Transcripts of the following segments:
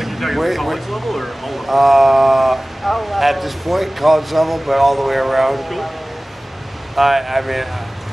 Like you're talking Wait, college wait. level or all of it? Uh, All at this point, college level, but all the way around. Cool. I, I mean,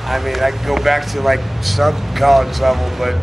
I mean, I can go back to like some college level, but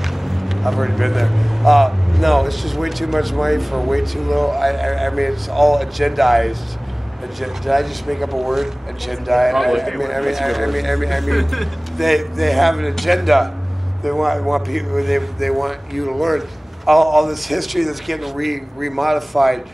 I've already been there. Uh, no, it's just way too much money for way too little. I, I, I mean, it's all agendized. Agen- Did I just make up a word? Agenda. Probably. I, I mean, I mean, I, I mean, I mean, I mean, they they have an agenda. They want want people. They they want you to learn all, all this history that's getting re remodified.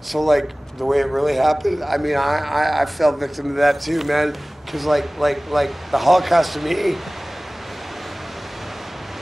So like the way it really happened, I mean, I, I, I fell victim to that too, man. Because like like like the Holocaust to me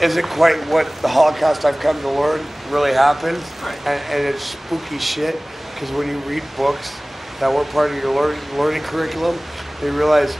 isn't quite what the Holocaust I've come to learn really happened, Right. and, and it's spooky shit. Because when you read books that weren't part of your learning learning curriculum, you realize,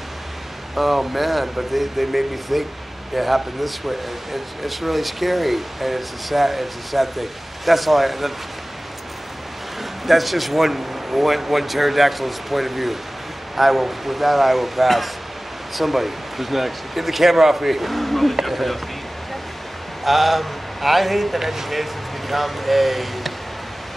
oh man, but they, they made me think it happened this way. It's, it's really scary, and it's a sad it's a sad thing. That's all I. That, that's just one one one pterodactyl's point of view. I will with that I will pass. Somebody Who's next? get the camera off me. Probably Jeffrey Dusty. Um, I hate that education's become a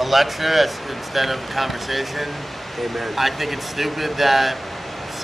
a lecture as- instead of a conversation. Amen. I think it's stupid that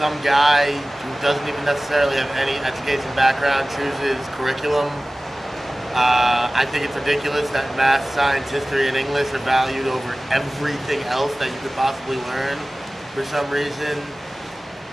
some guy who doesn't even necessarily have any education background chooses curriculum. Uh, I think it's ridiculous that math, science, history, and English are valued over everything else that you could possibly learn for some reason.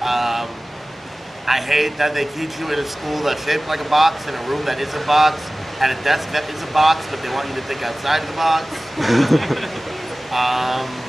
Um, I hate that they teach you in a school that's shaped like a box, in a room that is a box, at a desk that is a box, but they want you to think outside of the box. um,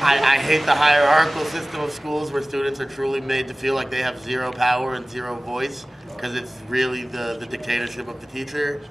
I, I hate the hierarchical system of schools where students are truly made to feel like they have zero power and zero voice because it's really the, the dictatorship of the teacher.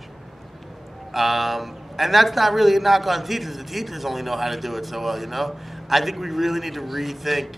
Um, and that's not really a knock on teachers. The teachers only know how to do it so well, you know? I think we really need to rethink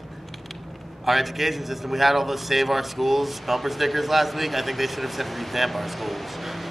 our education system. We had all those save our schools bumper stickers last week. I think they should have said revamp our schools.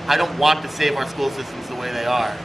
I don't want to save our school systems the way they are.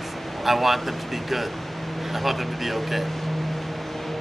I want them to be good. I want them to be okay.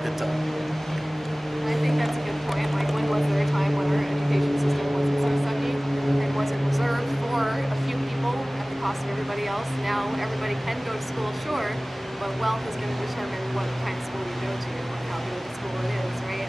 Good talk. I think that's a good point. Like, when was there a time when our education system wasn't so sucky and wasn't reserved for a few people at the cost of everybody else? Now everybody can go to school, sure, but wealth is going to determine what kind of school you go to and how good a school it is, right?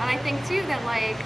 And I think too that like,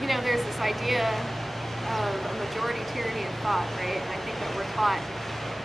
you know, there's this idea of a majority tyranny of thought, right? And I think that we're taught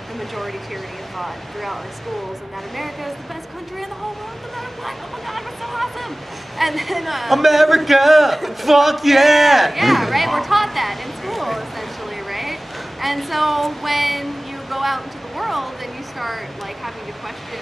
the majority tyranny of thought throughout our schools, and that America is the best country in the whole world, no matter what. Oh my God, we're so awesome! And then, uh, America! Fuck yeah! yeah, right. We're taught that in school, essentially, right? And so when you go out into the world and you start like having to question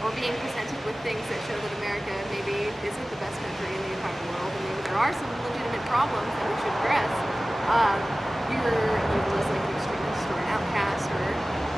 or being presented with things that show that America maybe isn't the best country in the entire world, and maybe there are some legitimate problems that we should address, um, you're labeled as like an extremist or an outcast or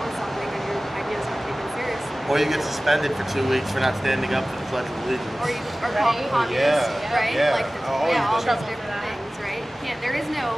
or something, and your ideas aren't taken seriously. Or you get suspended for two weeks for not standing up for the Pledge of Allegiance. or you are called Right. communist, Yeah, right? yeah. Like I always yeah, all did those that. different things, right? You can't. There is no.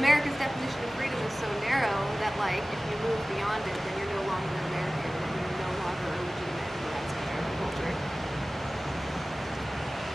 America's definition of freedom is so narrow that like if you move beyond it, then you're no longer American and you're no longer a legitimate advanced American culture.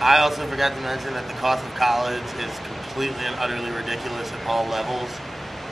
I also forgot to mention that the cost of college is completely and utterly ridiculous at all levels.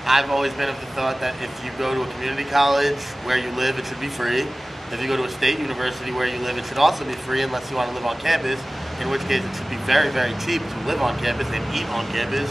I've always been of the thought that if you go to a community college where you live, it should be free. If you go to a state university where you live, it should also be free unless you want to live on campus, in which case it should be very, very cheap to live on campus and eat on campus.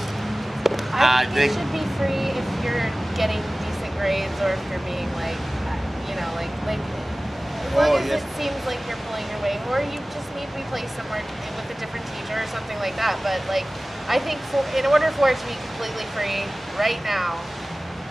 I I, think- it should be free if you're getting decent grades or if you're being like, uh, you know, like like as long Well, as yes. it seems like you're pulling your weight, or you just need to be placed somewhere with a different teacher or something like that. But like, I think for in order for it to be completely free right now,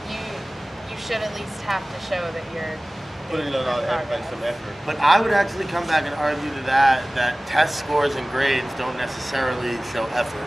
you you should at least have to show that you're Putting in a lot of effort, progress. some effort. But I would actually come back and argue to that that test scores and grades don't necessarily show effort.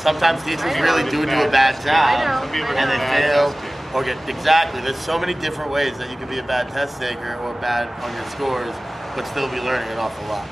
Sometimes teachers really do do a bad job. I know, Some people I and they fail or get exactly. There's so many different ways that you can be a bad test taker or bad on your scores, but still be learning an awful lot.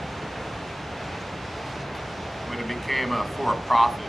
when it became a for profit,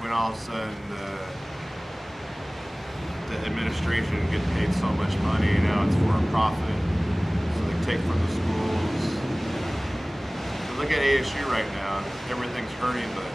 when all of a sudden the, the administration get paid so much money, now it's for a profit. So they take from the schools. But look at ASU right now. Everything's hurting, but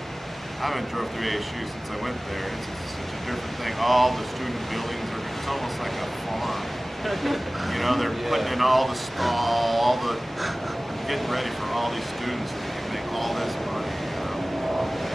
I haven't drove through ASU since I went there. It's such a different thing. All the student buildings are, it's almost like a farm. You know, they're putting in all the stall, all the getting ready for all these students so they can make all this money. You know,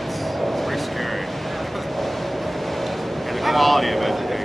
it's, it's pretty scary. and the quality of it.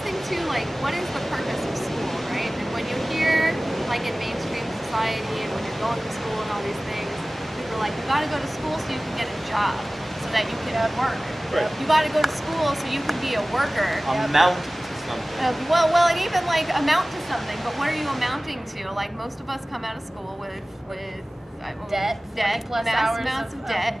Always think too, like, what is the purpose of school, right? And when you hear, like, in mainstream society and when you're going to school and all these things, people are like, you gotta go to school so you can get a job, so that you can work. Right. You gotta go to school so you can be a worker. Amount to something. Uh, well, well, and even like amount to something. But what are you amounting to? Like most of us come out of school with with I- Debt, debt, plus mass hours amounts of- of, of debt,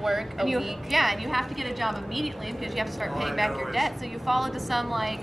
work a and you, week. Yeah, and you have to get a job immediately because you have to start All I paying back your debt. So you fall into some like,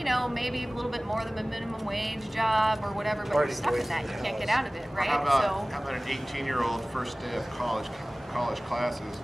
you know, maybe a little bit more than a minimum wage job or whatever, but you're stuck in that. You can't get out of it, right? How about, so how about an 18 year old first day of college college classes?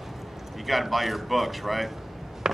You got to buy your books, right?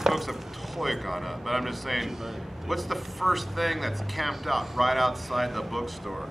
Books have totally gone up, but I'm just saying, what's the first thing that's camped out right outside the bookstore?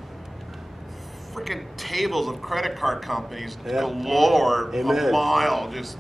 Freaking tables of credit card companies Yeah. galore, a mile, just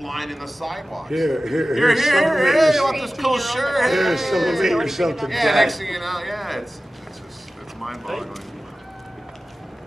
lining the sidewalks. Here, here, here, here's here, here, of hey, it. you want this cool shirt? Here's some of it yourself to Yeah, next thing you know, yeah, it's it's just it's mind-boggling.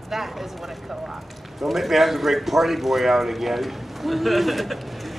That is what a co-op. Don't make me have to break Party Boy out again.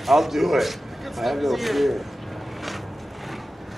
I'll do it. I have no fear.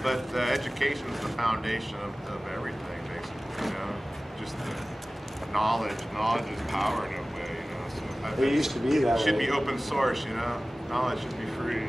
But uh, education is the foundation of, of everything, basically. You know, just the knowledge. Knowledge is power in a way. You know, so I It used to be that it should way. be open source. You know, knowledge should be free.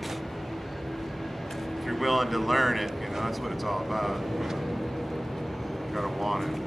If you're willing to learn it, you know, that's what it's all about. You gotta want it.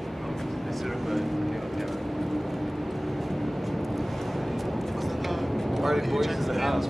Party boys in the house.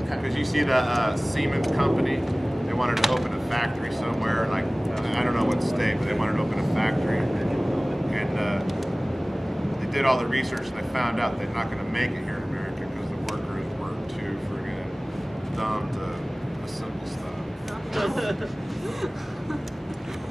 Because you see the uh, Siemens company, they wanted to open a factory somewhere, like I don't know what state, but they wanted to open a factory, and uh, they did all the research and they found out they're not going to make it here in America because the workers were too friggin' dumb to assemble stuff.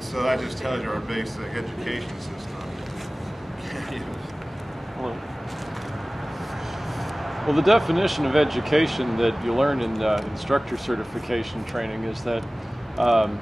so that just tells you our basic education system. Well, well, the definition of education that you learn in uh, instructor certification training is that um,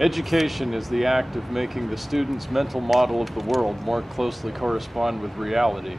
education is the act of making the student's mental model of the world more closely correspond with reality.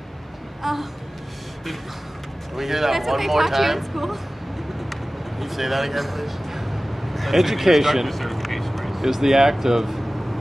oh, Can we hear that that's what one they more taught you in time? School. Can you say that again, please? Education is the act of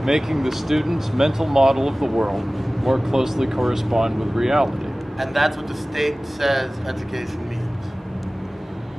making the student's mental model of the world more closely correspond with reality. And that's what the state says education means.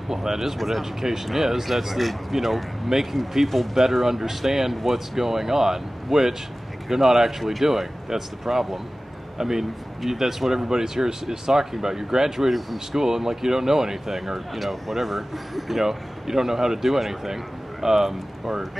Well, that is what education is. That's the, you know, making people better understand what's going on, which they're not actually doing. That's the problem. I mean, you, that's what everybody's here is, is talking about. You're graduating from school and like you don't know anything, or you know, whatever. You know, you don't know how to do anything, um, or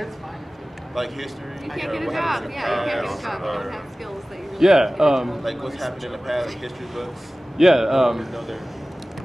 Like history. You can't get a what job. happened in the Yeah, you can't get a past, job. You don't have skills that you really Yeah, um. Like what's happened in the past, history books. yeah. They Um, don't know their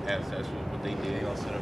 ancestors, what they did. They set up.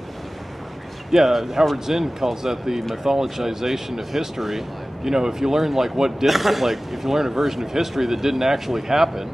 Yeah, Howard Zinn calls that the mythologization of history. You know, if you learn like what did like if you learn a version of history that didn't actually happen,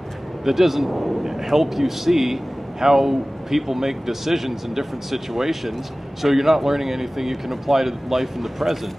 that doesn't help you see how people make decisions in different situations. So you're not learning anything you can apply to life in the present.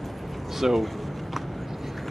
So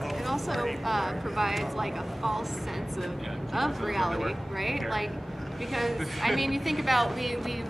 It also uh, provides like a false sense of, of reality, right? Like, because I mean, you think about we we've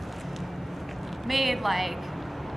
made like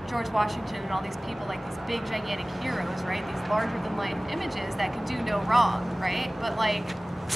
George Washington and all these people like these big gigantic heroes, right? These larger than life images that could do no wrong, right? But like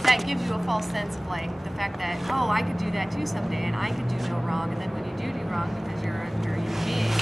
that gives you a false sense of like the fact that oh, I could do that too someday, and I could do no wrong. And then when you do do wrong because you're a, you're a human being,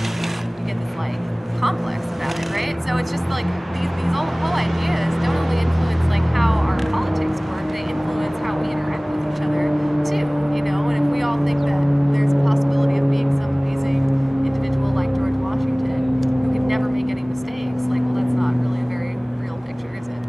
you get this like complex about it, right? So it's just like these these whole, whole ideas don't only influence like how our politics work, they influence how we interact with each other too, you know. And if we all think that there's a possibility of being some amazing individual like George Washington who could never make any mistakes, like well, that's not really a very real picture, is it?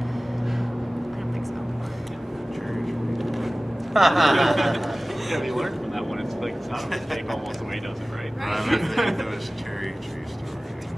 I don't think so. Yeah, we learned from that one. It's like it's not a mistake almost the way he does it, right? I mean, those cherry tree story.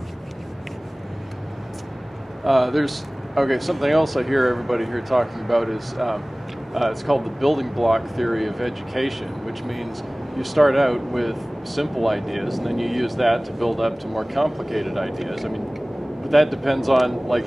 Uh, there's okay. Something else I hear everybody here talking about is um, uh, it's called the building block theory of education, which means you start out with simple ideas and then you use that to build up to more complicated ideas. I mean, but that depends on like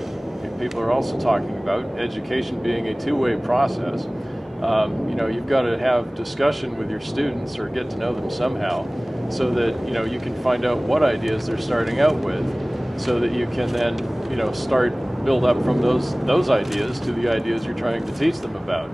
people are also talking about education being a two-way process. Um, you know, you've got to have discussion with your students or get to know them somehow, so that you know you can find out what ideas they're starting out with, so that you can then you know start build up from those those ideas to the ideas you're trying to teach them about.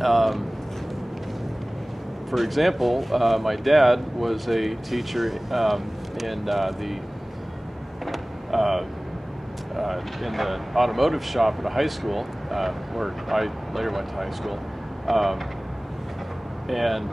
Um, for example, uh, my dad was a teacher um, in uh, the uh, uh, in the automotive shop at a high school, uh, where I later went to high school, um, and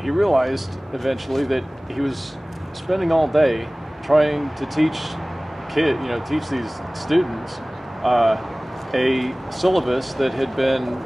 he realized eventually that he was spending all day trying to teach kid, you know, teach these students uh, a syllabus that had been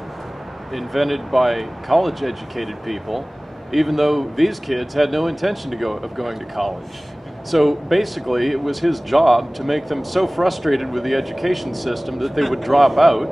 invented by college educated people, even though these kids had no intention to go of going to college. So basically, it was his job to make them so frustrated with the education system that they would drop out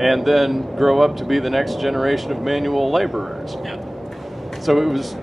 and then grow up to be the next generation of manual laborers. So it was,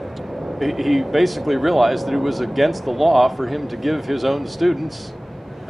he- he basically realized that it was against the law for him to give his own students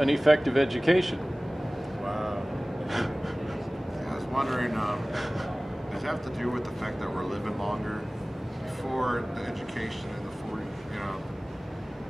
an effective education. Wow. I was wondering, um, does it have to do with the fact that we're living longer? Before the education in the 40, you know,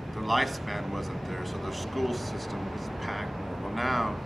the lifespan wasn't there, so the school system was packed. Well, now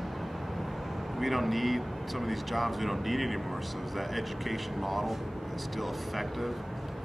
we don't need some of these jobs. We don't need anymore. So is that education model still effective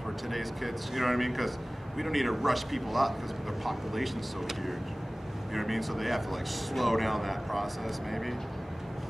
for today's kids? You know what I mean? Because we don't need to rush people out because their population's so huge. You know what I mean? So they have to like slow down that process, maybe.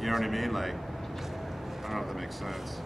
You know what I mean? Like, I don't know if that makes sense.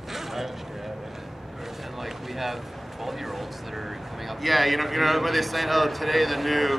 And like we have 12 year olds that are coming up. Yeah, you know, you know when they say, oh, today the new,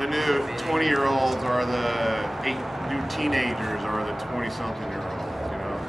the new 20 year olds are the eight new teenagers or the 20 something year olds. You know,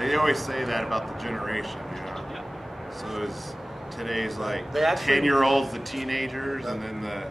they always say that about the generation. You know, so is today's like 10 year olds the teenagers and then the,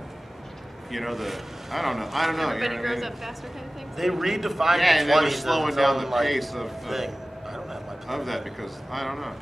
you know, the I don't know, I don't know. you Everybody know what I grows mean? up faster kind of thing. They redefine Yeah, and the they were 20s as slowing down the like, pace of- of- thing. I don't have my of that because I don't know.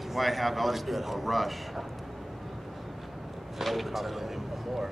That's why I have all these people rush.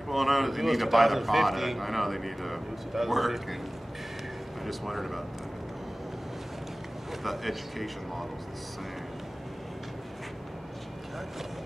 Well, no, they need to buy the product. I know they need to work, 2050. and I just wondered about that. If the education model's the same.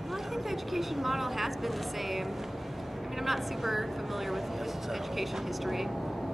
Well, I think the education model has been the same. I mean, I'm not super familiar with education history,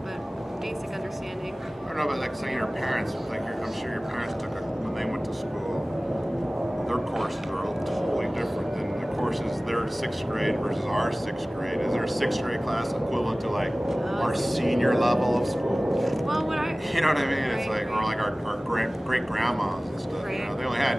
but basic understanding. I don't know about like saying your parents. Like your, I'm sure your parents took a, when they went to school. Their courses are all totally different than the courses their sixth grade versus our sixth grade. Is their sixth grade class equivalent to like our senior level of school? Well, what I You know what I mean? It's Right, like, or like our, our great great grandmas and stuff. You know, they only had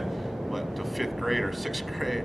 what to fifth grade or sixth grade.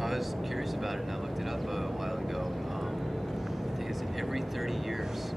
I was curious about it and I looked it up a while ago. Um, I think it's in every 30 years,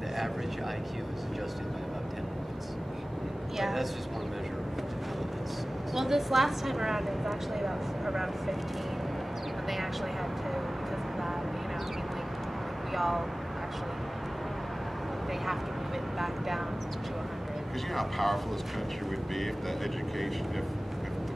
the average IQ is adjusted by about 10 points. Like, Yeah. that's just one measure of intelligence. Well, this last time around, it was actually about around 15, and they actually had to because of that. You know, I mean, like we all actually they have to move it back down to 100. Because you know how powerful this country would be if that education, if, if, the,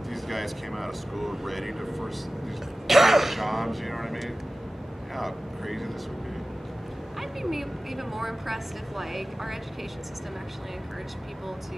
if these guys came out of school ready to first these jobs, you know what I mean? How crazy this would be. I'd be even more impressed if like our education system actually encouraged people to,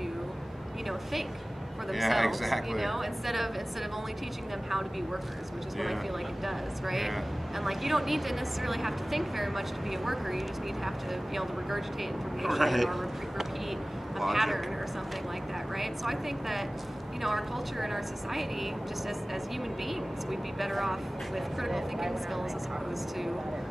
you know, think for Yeah, themselves. exactly. You know, instead of instead of only teaching them how to be workers, which is what I feel like it does, right? Yeah. And like you don't need to necessarily have to think very much to be a worker. You just need to have to be able to regurgitate information Right. or re- repeat a Logic. pattern or something like that, right? So I think that you know our culture and our society, just as as human beings, we'd be better off with critical thinking skills as opposed to And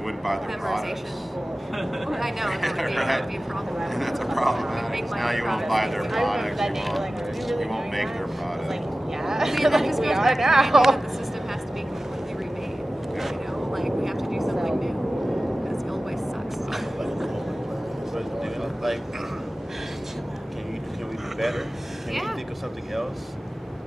you wouldn't buy their products. memorization. I know that would be, that would be a problem. That's a problem. Now my you won't buy their I products. You won't, are we really you won't make their I was product. like, yeah. I mean, that just we goes back to the that the system has to be completely remade. You know, like we have to do something new because the old way sucks. But you like, can you can we do better? Can Yeah. we think of something else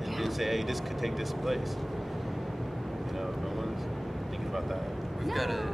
and then say, hey, this could take this place? You know, no one's thinking about that. We've got a, a, a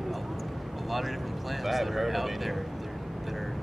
lot of different plans that are out there that, that are,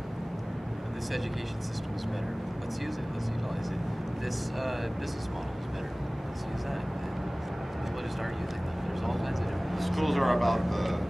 and this education system is better. Let's use it. Let's utilize it. This uh, business model is better. Let's use that. And people just aren't using them. There's all kinds of different. Schools are about the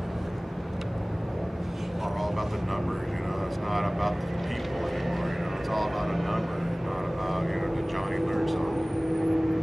are all about the numbers. You know, it's not about the people anymore. You know, it's all about a number, not about you know the Johnny learn something.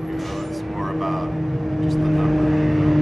You know, it's more about just the number. You know?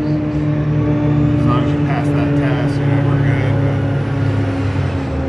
As long as you pass that test, you know, we're good. But,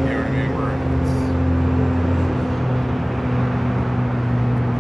you know what I mean? We're it's,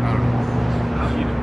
I don't know. You know,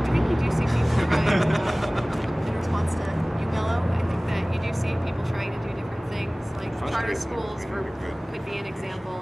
I think you do see people trying, uh, in response to you, Mello, I think that you do see people trying to do different things. Like charter Frustrating, schools yeah, were, they're good. could be an example.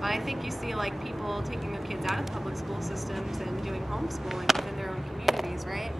But I think you see like people taking their kids out of public school systems and doing homeschooling within their own communities, right?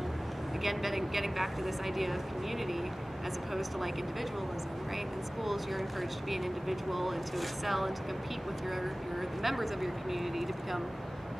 Again, getting, getting back to this idea of community as opposed to like individualism, right? In schools, you're encouraged to be an individual and to excel and to compete with your, your the members of your community to become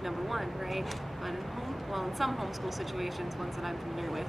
number one, right? But in home, well, in some homeschool situations, ones that I'm familiar with,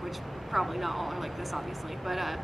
which probably not all are like this, obviously, but uh,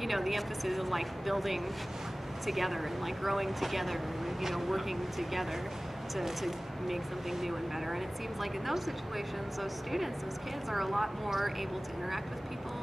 you know, the emphasis on like building together and like growing together and you know working together to, to make something new and better. And it seems like in those situations, those students, those kids are a lot more able to interact with people.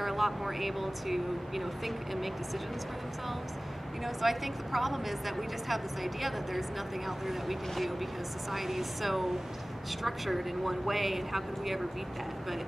They're a lot more able to you know think and make decisions for themselves. You know, so I think the problem is that we just have this idea that there's nothing out there that we can do because society is so structured in one way, and how could we ever beat that? But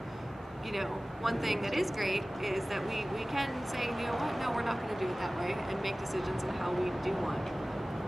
you know, one thing that is great is that we, we can say, you know what, no, we're not going to do it that way, and make decisions on how we do want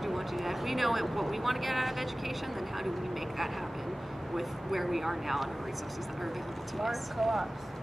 do want to do that. We know what we want to get out of education, then how do we make that happen with where we are now and the resources that are available to us? co-ops.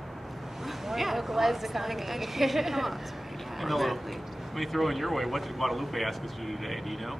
More Yeah, localized co-ops, like economy. education co-ops. Yeah, And Mello, exactly. let me throw in your way. What did Guadalupe ask us to do today? Do you know?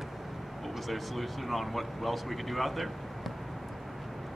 What was their solution on what else we could do out there?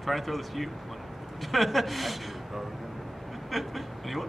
Trying to throw this to you. Anyone?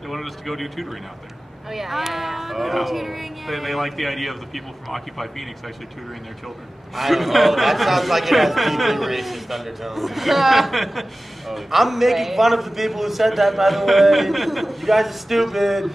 They wanted us to go do tutoring out there. Oh yeah, yeah, Ah, yeah. the Oh. tutoring, They, they like the idea of the people from Occupy Phoenix actually tutoring their children. I don't know. That sounds like it has deeply racist undertones. Oh, I'm making Right. fun of the people who said that, by the way. You guys are stupid.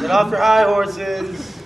Get off your high horses.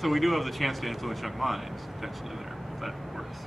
So we do have the chance to influence young minds potentially there, if that works.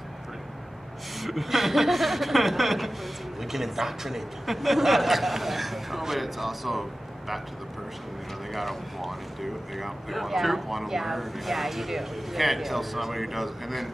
We can indoctrinate them. No, but it's also back to the person. You know, they gotta want to do it. They got they oh, want Yeah. to want to Yeah. learn. you. Yeah, you do. You You can't do. tell somebody who does. And then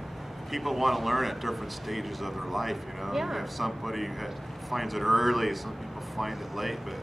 people want to learn at different stages of their life. You know, Yeah. if somebody finds it early, some people find it late. But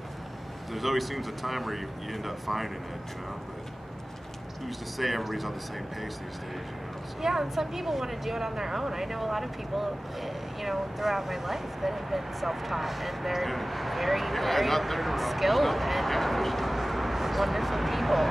there's always seems a time where you, you end up finding it. You know, but who's to say everybody's on the same pace these days? You know. So. Yeah, and some people want to do it on their own. I know a lot of people, eh, you know, throughout my life that have been self-taught, and they're Yeah. very, Yeah, very not there, no, skilled no, and yeah. wonderful people.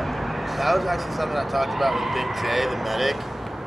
That was actually something I talked about with Big J, the medic.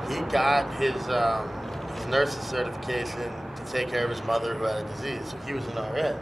He got his um, his nurse's certification to take care of his mother who had a disease. So he was an RN.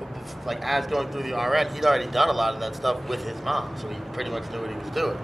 But like as going through the RN, he'd already done a lot of that stuff with his mom, so he pretty much knew what he was doing.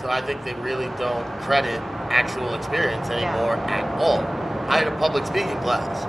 So I think they really don't credit actual experience anymore at all. I had a public speaking class.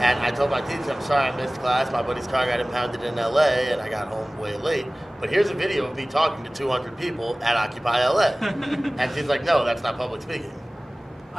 And I told my teacher, I'm sorry I missed class. My buddy's car got impounded in LA and I got home way late. But here's a video of me talking to 200 people at Occupy LA. and she's like, no, that's not public speaking.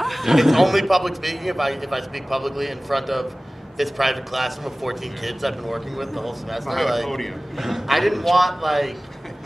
it's only public speaking if I if I speak publicly in front of this private classroom of 14 kids I've been working with the whole semester. Behind Like, podium. I didn't want like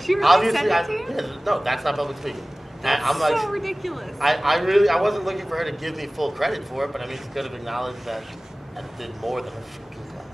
She really obviously said I, that to you? yeah, no, that's not public speaking. That's I'm like so ridiculous. I, I really I wasn't looking for her to give me full credit for it, but I mean she could have acknowledged that I did more than a freaking class.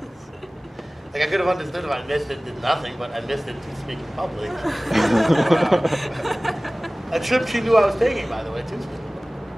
Like I could have understood if I missed it, did nothing, but I missed it to speak in public. a trip she knew I was taking, by the way, too.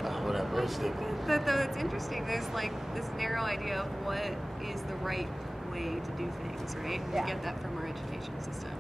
Oh, whatever, it's stupid. That, though, it's interesting. There's like this narrow idea of what is the right way to do things, right? We Yeah. get that from our education system.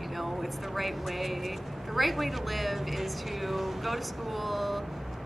You know, it's the right way. The right way to live is to go to school,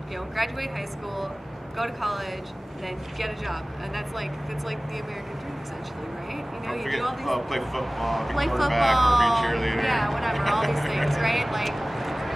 you know, graduate high school, go to college, and then get a job. And that's like it's like the American dream, essentially, right? You know, Don't you forget, do all these uh, play football, play football, or be yeah, whatever, all these things, right? Like,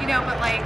you know, but like,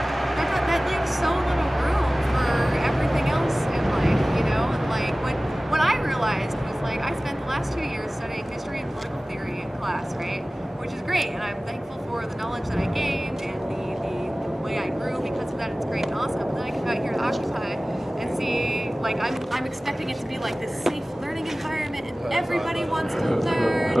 that, that, that leaves so little room for everything else in life, you know? And like, what, what I realized was like, I spent the last two years studying history and political theory in class, right? Which is great, and I'm thankful for the knowledge that I gained and the, the, the way I grew because of that. It's great and awesome. And then I come out here to Occupy and see, like, I'm, I'm expecting it to be like this safe learning environment and everybody wants to learn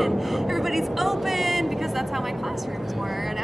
and everybody's open because that's how my classrooms were. And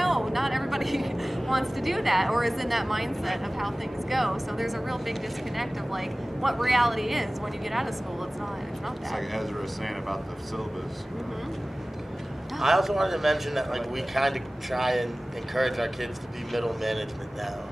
no, not everybody wants to do that or is in that mindset of how things go. So there's a real big disconnect of like what reality is when you get out of school. It's not. It's not It's that. like Ezra was saying about the syllabus. Mm-hmm. I also wanted to mention that like we kind of try and encourage our kids to be middle management now.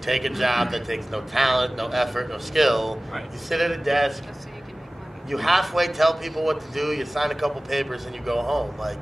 Take a job that takes no talent, no effort, no skill. Right. You sit at a desk, Just so you can make money. you halfway tell people what to do, you sign a couple papers, and you go home. Like,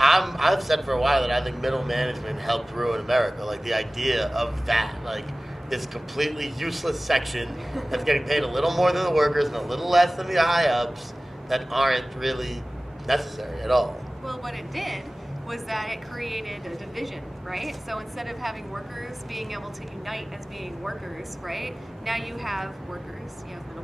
I'm, I've said for a while that I think middle management helped ruin America. Like, the idea of that, like, this completely useless section that's getting paid a little more than the workers and a little less than the high ups that aren't really necessary at all. Well, what it did was that it created a division, right? So instead of having workers being able to unite as being workers, right? Now you have workers, you have middle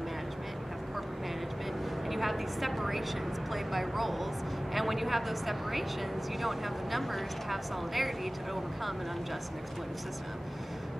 management, you have corporate management, you have these separations played by roles. And when you have those separations, you don't have the numbers to have solidarity to overcome an unjust and exploitative system.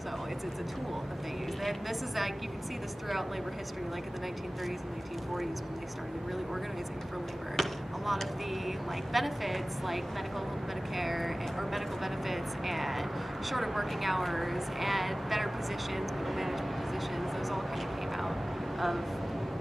So it's, it's a tool that they use. And this is like, you can see this throughout labor history, like in the 1930s and 1940s when they started really organizing for labor. A lot of the like benefits, like medical Medicare and- or medical benefits and shorter working hours and better positions, middle management positions, those all kind of came out of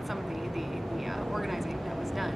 some of the, the, the uh, organizing that was done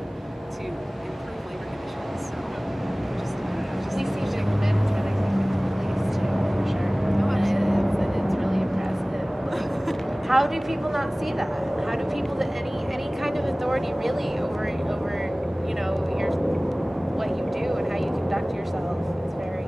to improve labor conditions. So just, uh, just We see middle management, I think, with the police too, for sure. Oh, And it's, and it's really impressive. Like, how do people not see that? How do people that any any kind of authority really over over you know your what you do and how you conduct yourself? It's very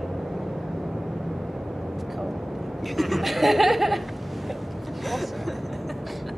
cool.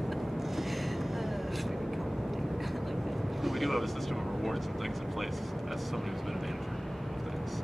We do have a system of rewards and things in place as somebody who's been a manager of things.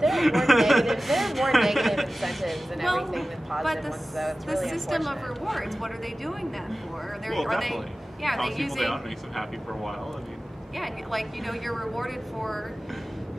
There are more negative. There are more negative incentives and Well, everything than but the, ones, though. It's the really system of rewards, what are they doing that for? Are they, well, are definitely. they, yeah, are Calms they people using, down, makes them happy for a while. I mean, yeah, like, you know, you're rewarded for,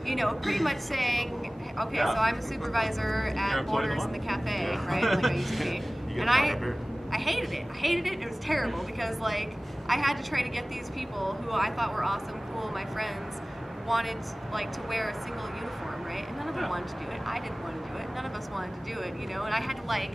you know, pretty much saying, okay, Yeah. so I'm a supervisor at employed Borders in the cafe, Yeah. right, like I used to be. And a I, pocket. I hated it. I hated it. It was terrible because like I had to try to get these people who I thought were awesome, cool, my friends, wanted like to wear a single uniform, right? And none of them Yeah. wanted to do it. I didn't want to do it. None of us wanted to do it, you know. And I had to like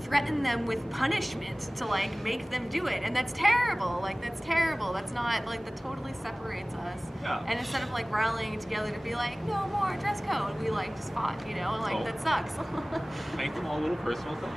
threaten them with punishment to like make them do it, and that's terrible. Like that's terrible. That's not like that totally separates us. Yeah. And instead of like rallying together to be like, no more dress code, we like just fought, you know, and like Oh. that sucks. make them all little personal things.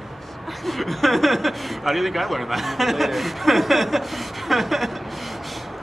How do you think I learned that?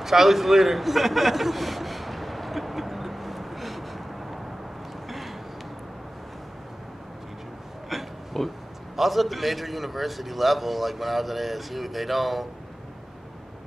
Charlie's the leader. Also at the major university level, like when I was at ASU, they don't.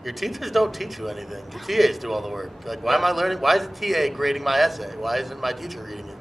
Your teachers don't teach you anything. Your TAs do all the work. Like, why am I learning? Why is the TA grading my essay? Why isn't my teacher reading it?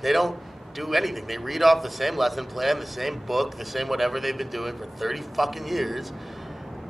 They don't do anything. They read off the same lesson plan, the same book, the same whatever they've been doing for 30 fucking years.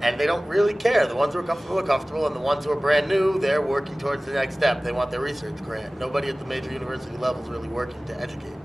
And they don't really care. The ones who are comfortable are comfortable, and the ones who are brand new, they're working towards the next step. They want their research grant. Nobody at the major university level is really working to educate.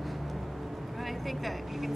I think that you can,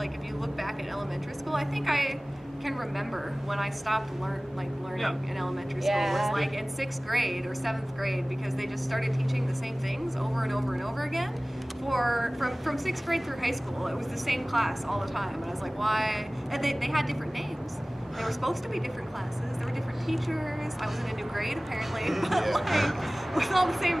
like, if you look back at elementary school, I think I can remember when I stopped learn, like, learning Yeah. in elementary school Yeah. was like in sixth grade or seventh grade because they just started teaching the same things over and over and over again. For from from sixth grade through high school, it was the same class all the time, and I was like, why? And they, they had different names. They were supposed to be different classes. There were different teachers. I was in a new grade apparently, but like it was all the same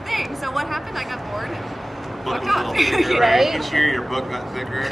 thing. So what happened? I got bored and Book fucked was off. thicker, Right? Each year your book got thicker.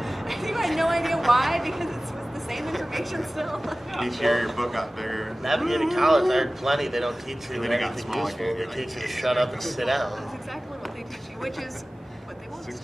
you had no idea why because it's the same information still. Each year your book got bigger. Navigating college, I heard plenty. They don't teach you And then it got anything smaller useful. again. They You're teach you to shut up and sit down. That's exactly what they teach you, which is what they want to was,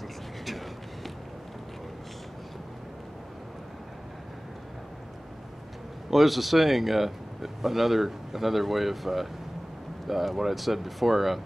yeah. Well, there's a saying, uh, another another way of uh, uh, what I'd said before. Uh,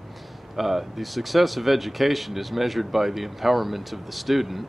uh, the success of education is measured by the empowerment of the student,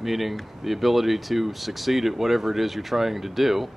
meaning the ability to succeed at whatever it is you're trying to do.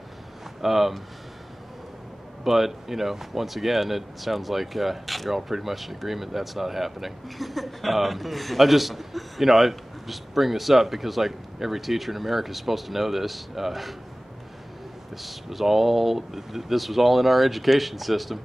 Um, but you know, once again, it sounds like uh, you're all pretty much in agreement that's not happening. Um, I just, you know, I just bring this up because like every teacher in America is supposed to know this. Uh, this was all th- th- this was all in our education system.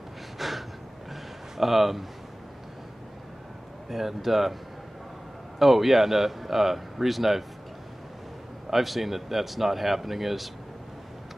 um, and uh, Oh yeah, and the uh, reason I've I've seen that that's not happening is,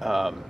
um,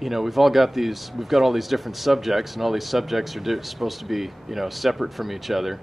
you know, we've all got these, we've got all these different subjects, and all these subjects are di- supposed to be, you know, separate from each other,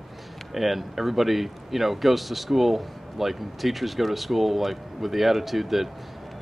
and everybody, you know, goes to school like teachers go to school like with the attitude that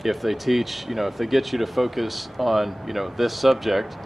if they teach, you know, if they get you to focus on, you know, this subject,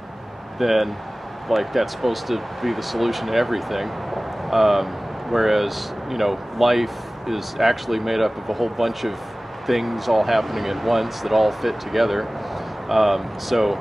then like that's supposed to be the solution to everything. Um, whereas, you know, life is actually made up of a whole bunch of things all happening at once that all fit together. Um, so,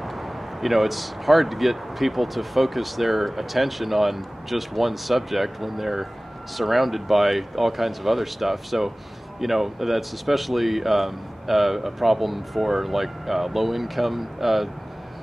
you know, it's hard to get people to focus their attention on just one subject when they're surrounded by all kinds of other stuff. So, you know, that's especially um, a problem for like uh, low income uh,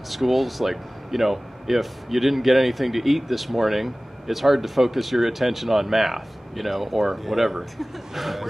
schools. Like, you know, if you didn't get anything to eat this morning, it's hard to focus your attention on math, you know, or Yeah. whatever.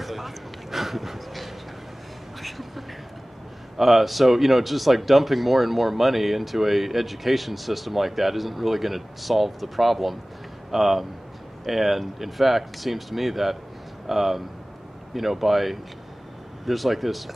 So- Uh, so you know, just like dumping more and more money into a education system like that isn't really going to solve the problem. Um, and in fact, it seems to me that um, you know by there's like this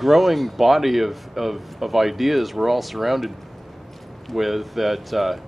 growing body of, of, of ideas we're all surrounded with that uh,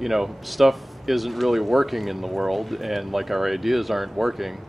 you know stuff isn't really working in the world and like our ideas aren't working.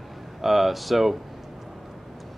Uh, so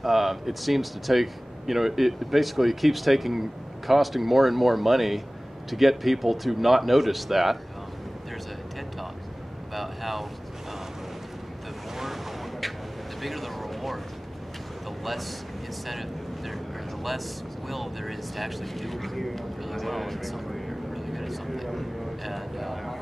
uh, it seems to take, you know, it, it basically keeps taking, costing more and more money to get people to not notice that. Um, there's a TED talk about how um, the more, the bigger the reward, the less incentive there, or the less will there is to actually do really well at something, or really good at something. And uh,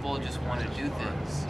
people just want to do things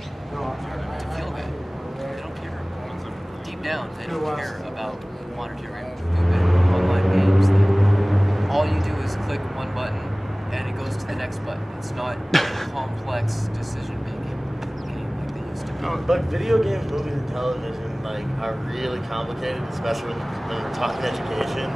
to feel good. They don't care. Deep down, they don't care about monetary movement, online games. All you do is click one button and it goes to the next button. It's not complex decision making like they used to be. Oh, but video games, movies, and television like are really complicated, especially when, we're talking education,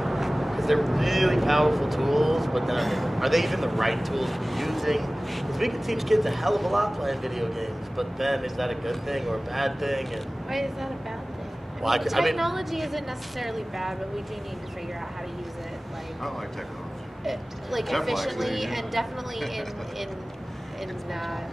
because they're really powerful tools. But then, are they even the right tools to be using? Because we can teach kids a hell of a lot playing video games, but then is that a good thing or a bad thing? And Why is that a bad thing? Well, I I mean, could- I mean- technology isn't necessarily bad, but we do need to figure out how to use it, like, I don't like technology. uh, like Definitely, efficiently yeah. and definitely in in in uh,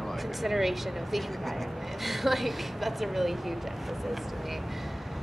I like it. consideration of the environment. like that's a really huge emphasis to me.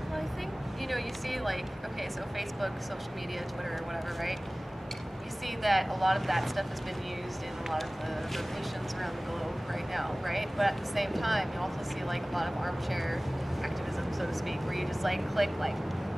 Well, I think you know you see like okay, so Facebook, social media, Twitter, or whatever, right? See that a lot of that stuff has been used in a lot of the, the nations around the globe right now, right? But at the same time, you also see like a lot of armchair activism, so to speak, where you just like click like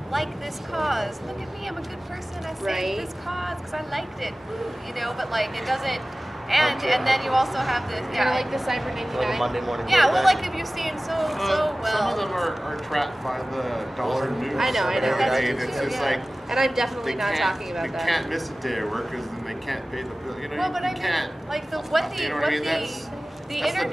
like this cause. Look at me, I'm a good person. I saved Right. this cause because I liked it. Woo, you know, but like it doesn't. And and then you also have this Yeah, yeah like the Cyber like Monday morning. yeah well like if you've seen so Uh, so well Some of them are, are trapped by the dollar news. I know, I know. and That's everything. true It's too, just yeah. like and I'm definitely not talking about they that. can't miss a day of work because then they can't pay the bill. You know, Well, you, but you I can't. like the what the You know what what I mean? the That's- the that's the internet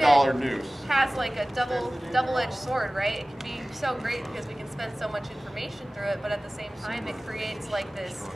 dollar news. has like a double double edged sword, right? It can be so great because we can spend so much information through it, but at the same time, it creates like this,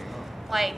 like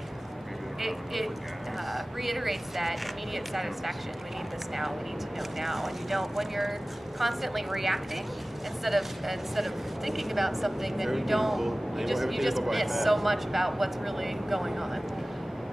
it it uh, reiterates that immediate satisfaction. We need this now. We need to know now. And you don't when you're constantly reacting instead of instead of thinking about something, then you don't. You just you just miss so much about what's really going on.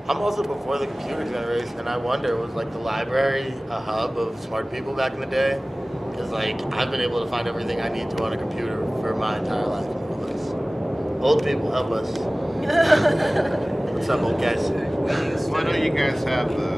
I'm also before the computer generation, and I wonder was like the library a hub of smart people back in the day? Because like I've been able to find everything I need to on a computer for my entire life. Old people help us. What's up, old guys? Well, I know you guys have the,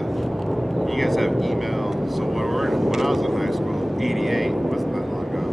you guys have email. So when, we were, when I was in high school, '88 wasn't that long ago.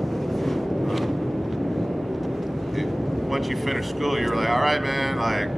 Um, it, once you finish school, you're like, all right, man. Like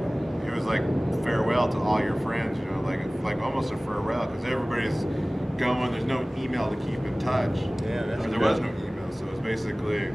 it was like farewell to all your friends. You know, like like almost a farewell because everybody's going. There's no email to keep in touch. Yeah, that's or there true. was no email, so it was basically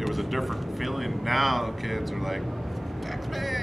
it was a different feeling. Now kids are like.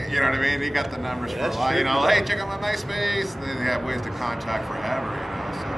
You know what I mean? He got the numbers Yeah, for a that's lot. true. You know, hey, check out my MySpace. And then they have ways to contact forever, you know. So,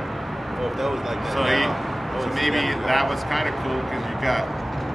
Well, that was like that so, you, so maybe that was kind of cool because you got,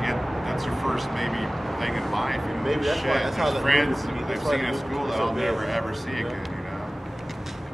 yeah, that's your first maybe thing in life. You know, Maybe that's shit, why- that's how there's the friends they've seen at school that I'll never ever see again, you know.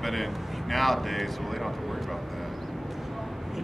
But in nowadays, well, they don't have to worry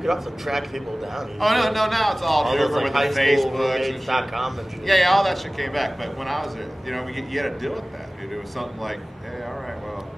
about that. You could also track people down. Oh no, no, now it's all, All different like, with the Facebook and dot com shit. Yeah, yeah, all that shit came back. But when I was there, you know, we, you had to deal with that. Dude. It was something like, hey, all right, well,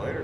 later,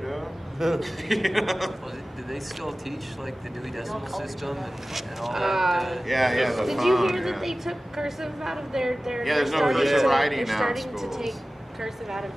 dude. you know? Well, did- did they still teach like the Dewey Decimal System and, and all Uh, that? Yeah, yeah. The Did phone, you hear yeah. that they took cursive out of their their? Yeah, there's they're no starting cursive to- writing They're now in starting to schools. take cursive out of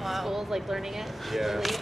Wow. schools, like learning it. Yeah. Really.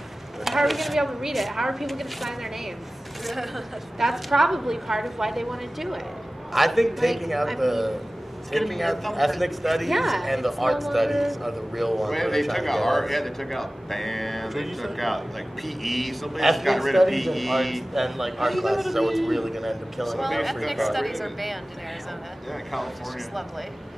How are we gonna be able to read it? How are people gonna sign their names? That's probably part of why they want to do it. I think Like, taking out I the gonna taking out the ethnic studies Yeah, and the art no studies are the real ones. Well, that they took out art. Yeah, they took out band. They took out like PE. Somebody just ethnic got rid of studies and art PE. and like art classes So it's really gonna end up killing Well, Be a ethnic studies are banned in Arizona. Yeah, Which is California. just lovely.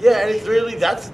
Yeah, and it's really that's.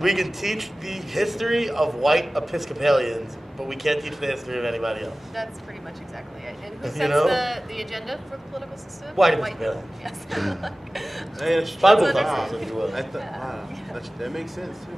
We can teach the history of white Episcopalians, but we can't teach the history of anybody else. That's pretty much exactly it. And who You sets know? the, the agenda for the political system? White Episcopalians. Yes. Mm. Hey, that's Bible That's what thumpers, they're if you will. I thought, wow, that's, that makes sense too.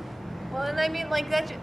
well, and I mean, like that. ju-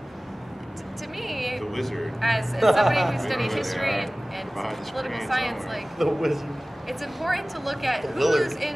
t- To me, The wizard. as, as somebody who studied history and, and political science, somewhere. like The wizard. it's important to look at The who's Willard. in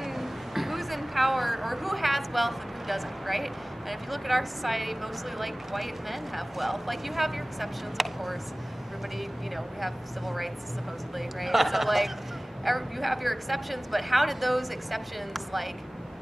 who's in power or who has wealth and who doesn't, right? And if you look at our society, mostly like white men have wealth. Like you have your exceptions, of course. Everybody, you know, we have civil rights supposedly, right? so like, ev- you have your exceptions, but how did those exceptions like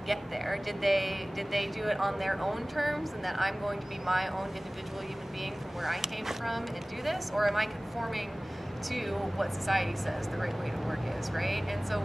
get there? Did they did they do it on their own terms, and that I'm going to be my own individual human being from where I came from and do this, or am I conforming to what society says the right way to work is, right? And so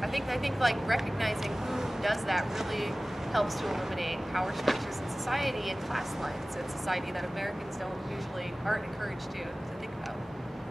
I think I think like recognizing who does that really helps to eliminate power structures in society and class lines in society that Americans don't usually aren't encouraged to, to think about.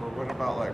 Well, what about like,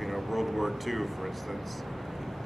you know, World War II, for instance?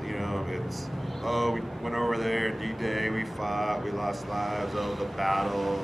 You know, it's oh, we went over there, D-Day, we fought, we lost lives, oh, the battle.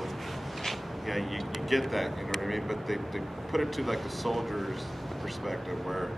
Yeah, you, you get that, you know what I mean? But they, they put it to like the soldier's perspective, where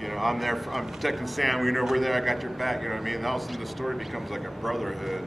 you know, I'm there, for, I'm protecting Sam. You know, we're there. I got your back. You know what I mean? And all of a sudden, the story becomes like a brotherhood.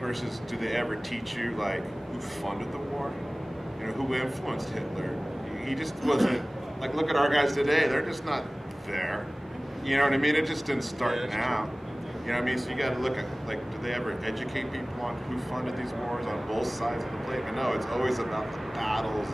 Versus, do they ever teach you like who funded the war? You know, who influenced Hitler? He just wasn't like. Look at our guys today. They're just not there. You know what I mean? It just didn't start Yeah, that's now. You know what I mean? So you got to look at like, do they ever educate people on who funded these wars on both sides of the plate? But no, it's always about the battles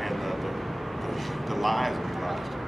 and the the, the, the lives we lost.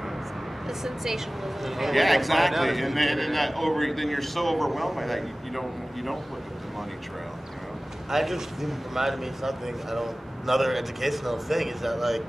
You know? The sensationalism. Yeah, Yeah, exactly. And then and that over then you're so overwhelmed by that you, you don't you don't look at the money trail. You know. I just reminded me of something. I don't. Another educational thing is that like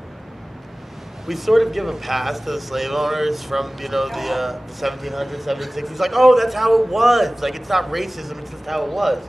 we sort of give a pass to the slave owners from you know the, uh, the 1700s, 1760s. Like, oh, that's how it was. Like, it's not racism. It's just how it was.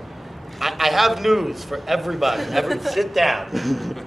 I, I have news for everybody. Every sit down.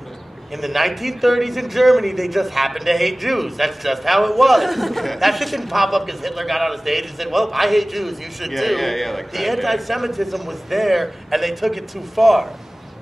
In the 1930s in Germany, they just happened to hate Jews. That's just how it was. that shit didn't pop up because Hitler got on a stage and said, "Well, I hate Jews. You should Yeah, too." yeah, yeah, like the anti-Semitism was there, and they took it too far.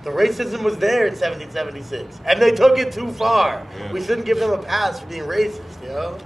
The racism was there in 1776, and they took it too far. Yeah. We shouldn't give them a pass for being racist, you know?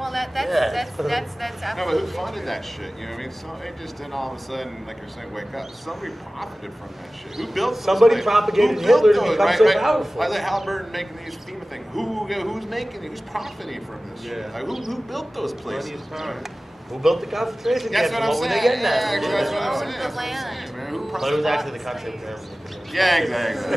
Well, that that's Yeah. that's that's that's No, but who funded that shit? You know what I mean? So it just didn't all of a sudden, like you're saying, wake up. Somebody profited from that shit. Who built Somebody things? propagated Who built Hitler to those, become right, so right? powerful. Like the Halliburton making these FEMA things. Who who's making it? Who's profiting from this shit? Yeah. Like who, who built those places? Money is power. Who built the concentration That's camps? what I'm what were saying. they getting Yeah, at? actually, that's what I'm saying. the That's what land. saying, man. Who Who- But it was actually the concentration camps. Yeah, exactly.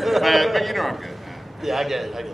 but, but you know I'm good. Yeah, I get it. I get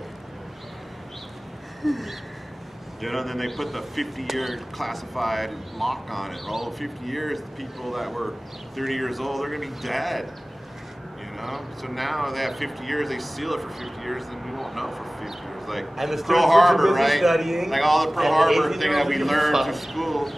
it. You know, then they put the 50-year classified lock on it. All 50 years, the people that were 30 years old, they're going to be dead. You know, so now they have 50 years. They seal it for 50 years, then we won't know for 50 years. Like And the Pearl students are too Harbor, right? studying, like all the Pearl Harbor thing that we learned are through school.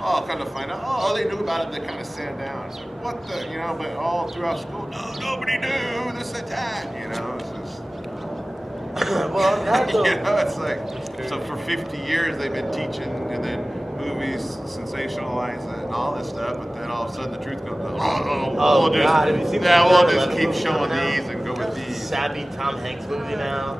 Oh, kind of find out. Oh, they knew about it. They kind of sat down. It's like, what the, you know? But all throughout school, no, nobody knew this attack. You know, it's just. well, that's you a, know, it's like so for 50 years they've been teaching, and then movies sensationalize it and all this stuff, but then all of a sudden the truth comes out. Oh, no, Oh, we'll just, God, have you seen yeah, we'll just keep showing coming out? these and go with these. sappy Tom Hanks movie now.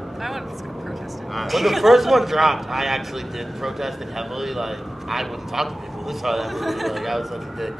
I want to go protest it. Uh, When the first one dropped, I actually did protest it heavily. Like, I wouldn't talk to people who saw that movie. Like, I was such a dick.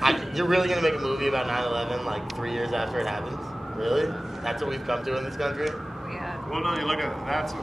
I, you're really gonna make a movie about 9/11 like three years after it happens? Really? That's what we've come to in this country? Yeah. well, no, you look at that's a too,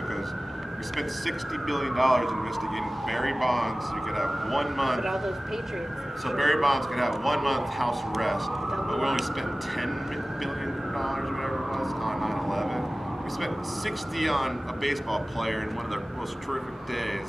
because We spent sixty billion dollars investigating Barry Bonds. So you could have one month. But all those Patriots. So Barry Bonds could have one month house arrest, but we only spent ten billion dollars, whatever it was, on 9/11. We spent sixty on a baseball player in one of their most terrific days.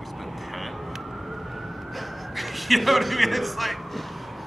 We spent ten. you know what I mean? It's like,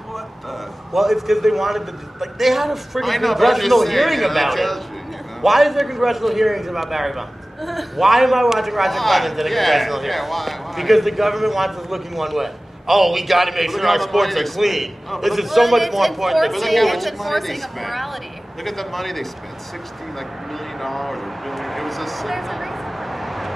what the? Well, it's because they wanted to, like, they had a I freaking know, but congressional saying, hearing about it. you, you know? Why is there congressional hearings about Barry Bonds? Why am I watching Roger Clemens in a Yeah, congressional hearing? yeah, why- why? Because the government wants us looking one way. Oh, we got to make Look sure at our all the money sports are they clean. spent. Oh, but this look- is so Well, much it's more important than But look enforcing- how it's much money they enforcing of spent. morality. Look at the money they spent. Sixty like million dollars or billion. It was a. There's a reason.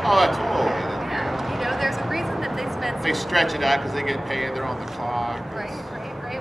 Oh, totally. Yeah, you know, there's a reason that they spend. They stretch it out because they get paid. They're on the clock. Right, right, right.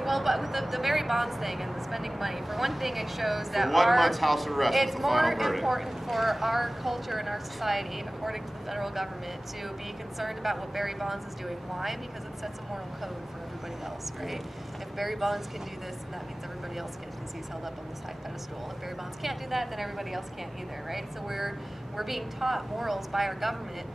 Well, but with the, the Barry Bonds thing and the spending money, for one thing, it shows that one our, month's house arrest It's more important for our culture and our society, according to the federal government, to be concerned about what Barry Bonds is doing. Why? Because it sets a moral code for everybody else, right? If Barry Bonds can do this, then that means everybody else can because he's held up on this high pedestal. If Barry Bonds can't do that, then everybody else can't either, right? So we're we're being taught morals by our government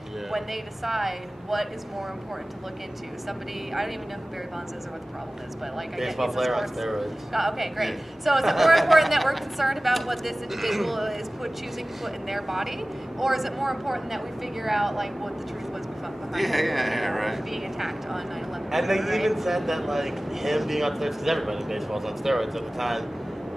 Yeah. when they decide what is more important to look into. Somebody, I don't even know who Barry Bonds is or what the problem is, but like I get Baseball he's a player on steroids. Oh, okay, great. So is it more important that we're concerned about what this individual is put choosing to put in their body, or is it more important that we figure out like what the truth was behind behind Yeah, yeah, yeah, right. being attacked on 9/11? And they right? even said that like him being on steroids, because everybody in baseball was on steroids at the time,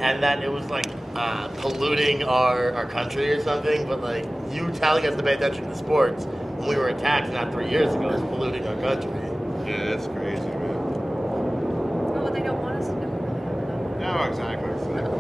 and that it was like uh, polluting our, our country or something. But like you telling us to pay attention to sports when we were attacked not three years ago is polluting our country. Yeah, that's crazy, man. Well, what they don't want us to know, we really have to know. No, exactly. exactly.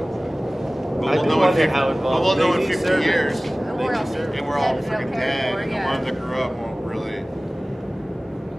But I we'll do know wonder in 50, how but we'll know in 50 service. years, And we're all and we're all dead, freaking dead, anymore, and yeah. the ones that grew up won't really.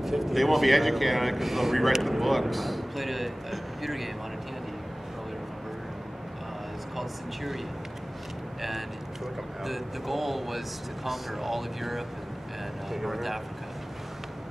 50 They won't be years educated on it because they'll rewrite the books. played a, a computer game on a Tandy earlier, remember? Uh, called Centurion. And like the, the goal was to conquer all of Europe and, and uh, North. Africa.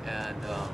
And um,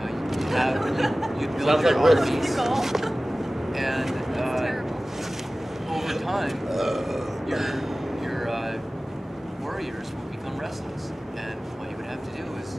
uh, you'd, have, you'd build Sounds your like armies. And uh, over time, your your uh, warriors will become restless, and what you would have to do is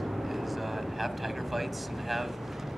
is uh, have tiger fights and have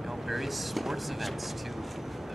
you know various sports events to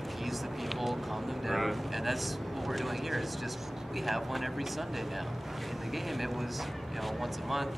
appease the people, calm them down, Right. and that's what we're doing here. Is just we have one every Sunday now. In the game, it was you know once a month.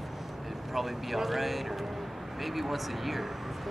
It'd probably be all right, or maybe once a year.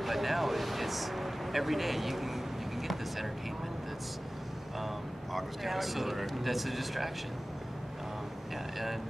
But now it, it's every day. You can you can get this entertainment that's um, August Yeah, so that's a distraction. Um, yeah, and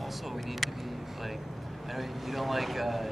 also we need to be like, I know you don't like uh,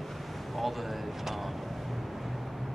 all the um,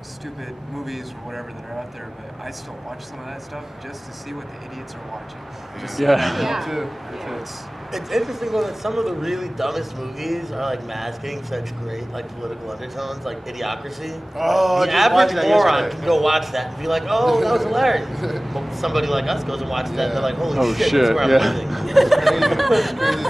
stupid movies or whatever that are out there, but I still watch some of that stuff just to see what the idiots are watching. Just Yeah. Yeah. too. Yeah. It's, It's interesting though that some of the really dumbest movies are like masking such great like political undertones, like Idiocracy. Oh, the average moron yesterday. can go watch that and be like, "Oh, that was hilarious." but somebody like us goes and watches that, and they're like, "Holy Oh, shit, shit, that's where I'm yeah. living."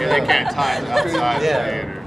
Yeah, they can't tie it outside Yeah. the theater.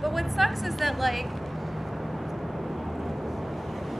But what sucks is that like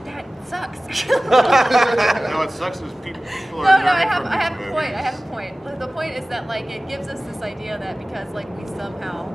that sucks. no, it sucks is people, people No, are no, I have, I these have a point. I have a point. The point is that like it gives us this idea that because like we somehow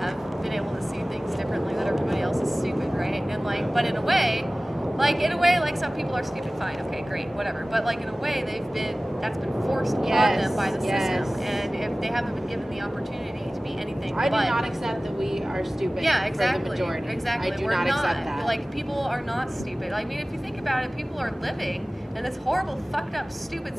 have been able to see things differently, that everybody else is stupid, right? And like, but in a way, like in a way, like some people are stupid. Fine, okay, great, whatever. But like in a way, they've been that's been forced Yes, on them by the yes. system, and if they haven't been given the opportunity to be anything, I do not accept that we are stupid. yeah, For exactly. the majority. Exactly. I do We're not, accept that. Like people are not stupid. I mean, if you think about it, people are living in this horrible, fucked up, stupid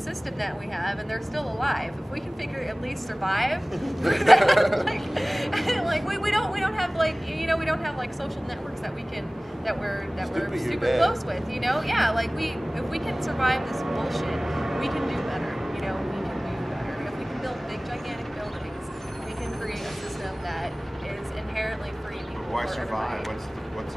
system that we have, and they're still alive. If we can figure at least survive, like, like we, we don't we don't have like you know we don't have like social networks that we can that we're that we're Stupid, you're super close with. You know, yeah. Like we if we can survive this bullshit, we can do better. You know, we can do better. If we can build big, gigantic buildings, we can create a system that is inherently free. and But equal why for survive? everybody. What's the, what's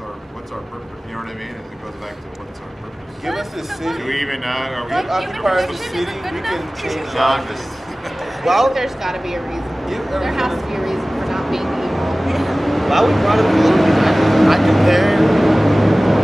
our what's our purpose? You know what I mean? It goes back to what's our purpose. Give us the Do city. we even know? Are we? Like, Occupy human the city. We can enough. change No, I'm lives. just. I Well- there's got to be a reason. There has to be a reason for not being evil. While we brought up the movies, I, I compared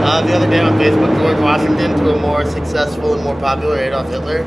uh, the other day on Facebook George Washington to a more successful and more popular Adolf Hitler,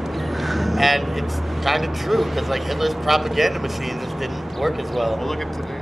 and it's kind of true because like Hitler's propaganda machine just didn't work as Well, well. look at today.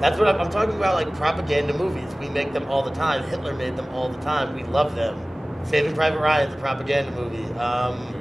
Go ahead. That's what I'm, I'm talking about. Like propaganda movies, we make them all the time. Hitler made them all the time. We love them. Saving Private Ryan's a propaganda movie. Um,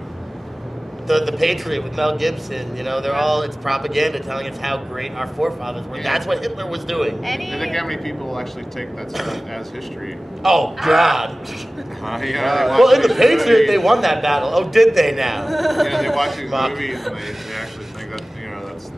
the the Patriot with Mel Gibson. You know, they're all it's propaganda telling us how great our forefathers were. That's what Hitler was doing. Any I think how many people actually take that stuff as history. Oh God. Uh, you know, they watch Well, in the Patriot, movies, they won that battle. Oh, did they now? You know, they watch these movies and they, they actually think that you know that's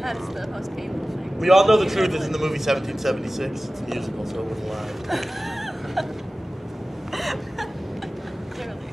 That's the most painful thing. We all know the truth is in the movie 1776. It's a musical, so it wouldn't lie. Clearly.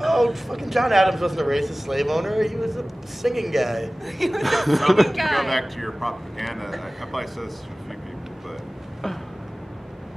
Oh, fucking John Adams wasn't a racist slave owner. He was a singing guy. He was a Go singing back, guy. go back to your propaganda. I, I probably said this to a few people, but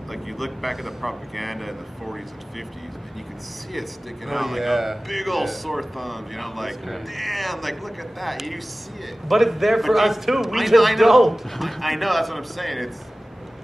like you look back at the propaganda in the 40s and 50s, see it sticking Oh, out like yeah. a big old Yeah. sore thumb. You know, like damn, like look at that. You see it. But it's there for But us too. We I just know, I know. don't. I, know. That's what I'm saying. It's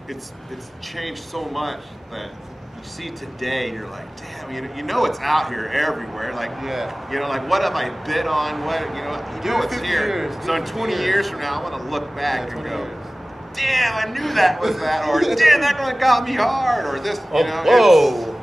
it's it's changed so much that you see today, you're like, damn. You know, you know it's out here everywhere. Like Yeah. you know, like what have I bid on? What you know? You know it it's here. years, So in 20 years years. from now, I want to look back Yeah, and go, years. damn, I knew that was that, or damn, that one got me hard, or this. You Oh, know, whoa.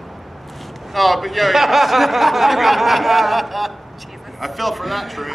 It's- Oh, but yeah. yeah. I fell for that trick.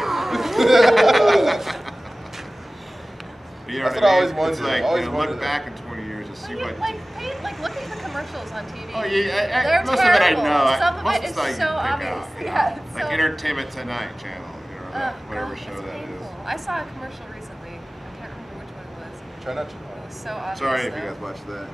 You know That's what what I I always mean? wondered. It's like, Always you know, look that. back in 20 years and see Well, what. you, like, like, look at the commercials on TV. Oh yeah, I, I, They're most of it I terrible. know. I- Some of it is stuff so obvious. out, you know? Yeah, like so- Entertainment Tonight channel, you know, Uh, whatever God, show it's that is. painful. I saw a commercial recently. I can't remember which one it was. Try not to. It was so obvious. Sorry if you guys watched that.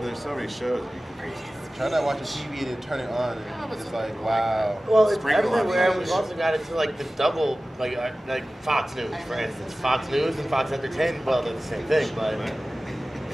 Well, there's so many shows that you can just. Try not watching TV and then turn it on and it's like, wow. Well, it's Sprinkle everywhere. top and of We've also got into like the double, like uh, like Fox News, for instance. Fox News and Fox Entertainment. Well, they're the same thing, but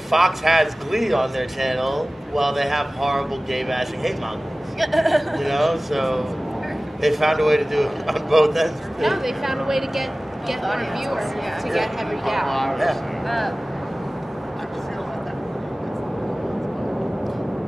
Fox has Glee on their channel, while they have horrible gay bashing hate mongers. You know, so they found a way to do it on both ends. No, they found a way to get get more Audiences, viewers yeah. to get every yeah. Yeah. Uh,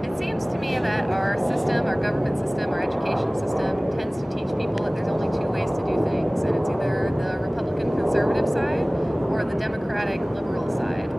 It seems to me that our system, our government system, our education system tends to teach people that there's only two ways to do things, and it's either the Republican conservative side or the Democratic liberal side.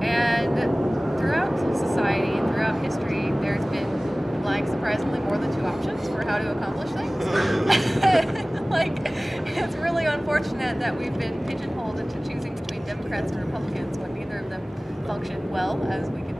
And throughout society and throughout history, there's been, like, surprisingly more than two options for how to accomplish things. like, it's really unfortunate that we've been pigeonholed into choosing between Democrats and Republicans when neither of them function well, as we can.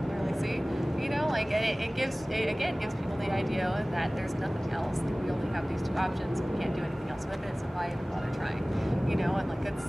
You know, like, it, it gives, it again gives people the idea that there's nothing else. Like, we only have these two options. We can't do anything else with it, so why even bother trying? You know, and like, it's,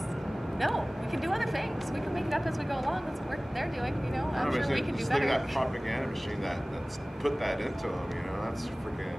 no, we can do other things. We can make it up as we go along. That's what they're doing, you know. I'm I sure we can do just look better. at that propaganda machine that that's put that into them. You know, that's freaking.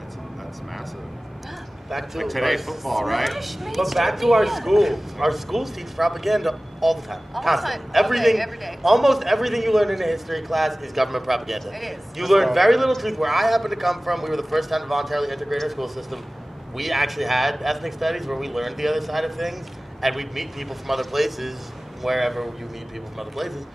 That's that's massive. Back to Like today's our- football, right? But back to our school. media. Our schools teach propaganda all the time. All the time. All day, Everything, every day. almost everything you learn in a history class is government propaganda. It is. You learn very little truth. Where I happen to come from, we were the first time to voluntarily integrate our school system. We actually had ethnic studies where we learned the other side of things, and we'd meet people from other places, wherever you meet people from other places,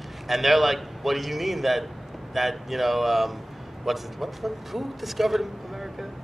and they're like, "What do you mean that that you know?" Um, What's it, what's what, who discovered America?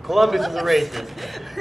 Columbus is a racist.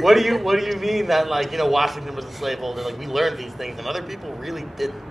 What do you what do you mean that like you know Washington was a slaveholder? Like we learned these things and other people really didn't,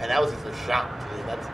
and that was just a shock to me. That's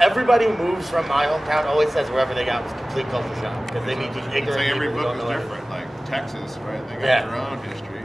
everybody who moves from my hometown always says wherever they got was complete culture shock because they meet these It's ignorant like every people who book is different. Like Texas, right? They got Yeah. their own history.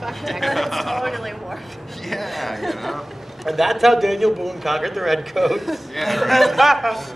Fuck It's totally warped. Yeah, you know. And that's how Daniel Boone conquered the redcoats. Yeah, right.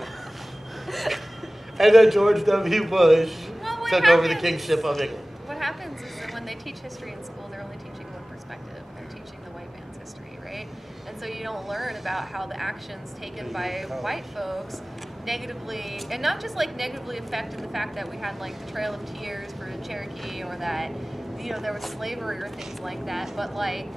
and then George W. Bush Well, what took over the kingship of England. What happens is that when they teach history in school, they're only teaching one perspective. They're teaching the white man's history, right? And so you don't learn about how the actions taken by white folks negatively, and not just like negatively affected the fact that we had like the Trail of Tears for the Cherokee or that, you know, there was slavery or things like that, but like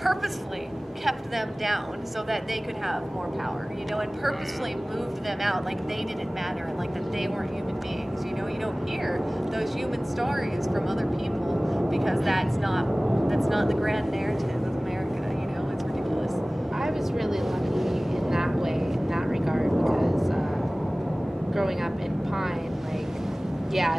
purposefully kept them down so that they could have more power, you know, and purposefully moved them out like they didn't matter and like that they weren't human beings, you know. You don't hear those human stories from other people because that's not that's not the grand narrative of America, you know. It's ridiculous. I was really lucky in that way, in that regard, because uh, growing up in Pine, like, yeah,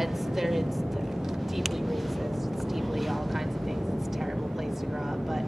it's there. It's deeply racist. It's deeply all kinds of things. It's a terrible place to grow up. But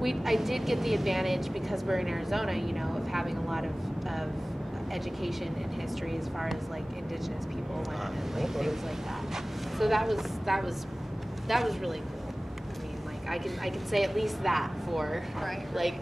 we, I did get the advantage because we're in Arizona, you know, of having a lot of, of education and history as far as like indigenous people went and like things like that. So that was that was that was really cool. I mean, like I can I can say at least that for Right. like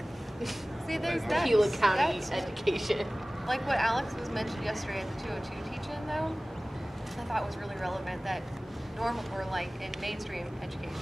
See, there's Gila that's- County that's- education. like what Alex was mentioned yesterday at the 202 teaching though, I thought was really relevant that normal or like in mainstream education,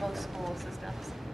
most school systems, you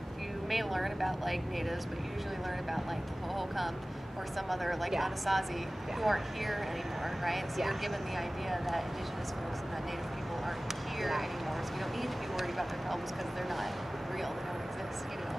may learn about like natives, but you usually learn about like the Hohokam or some other like Yeah. Anasazi who aren't here anymore, right? So Yeah. we're given the idea that indigenous folks and that native people aren't here Yeah. anymore, so we don't need to be worried about their problems because they're not real, they don't exist, you know.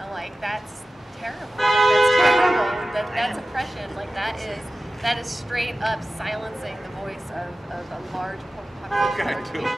I'm like, that's terrible. That's terrible. That, that's oppression. Like that is that is straight up silencing the voice of, of a large population. Okay, large too. people.